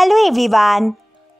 Hello everyone,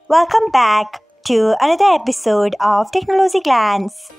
welcome back to another episode of Technology Glance.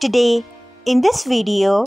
Today, in this video,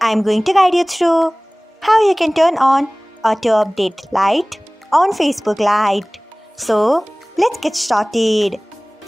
I'm going to guide you through how you can turn on auto update Lite on Facebook Lite. So, let's get started.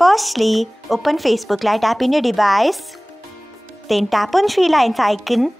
Firstly, open Facebook Lite app in your device. Then tap on three lines icon.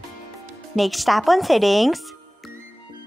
Next, tap on settings.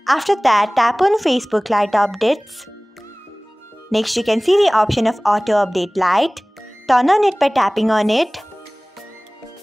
After that, tap on Facebook Lite updates Next, you can see the option of Auto Update Lite. Turn on it by tapping on it.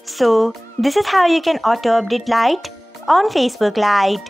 So, this is how you can Auto Update Lite on Facebook Lite.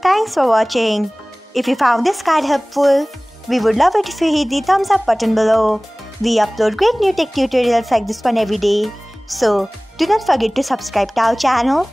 Thanks for watching. If you found this guide helpful, we would love it if you hit the thumbs up button below. We upload great new tech tutorials like this one every day. So, do not forget to subscribe to our channel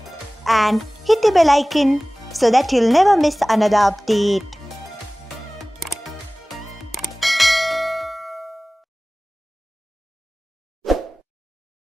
and hit the bell icon so that you'll never miss another update.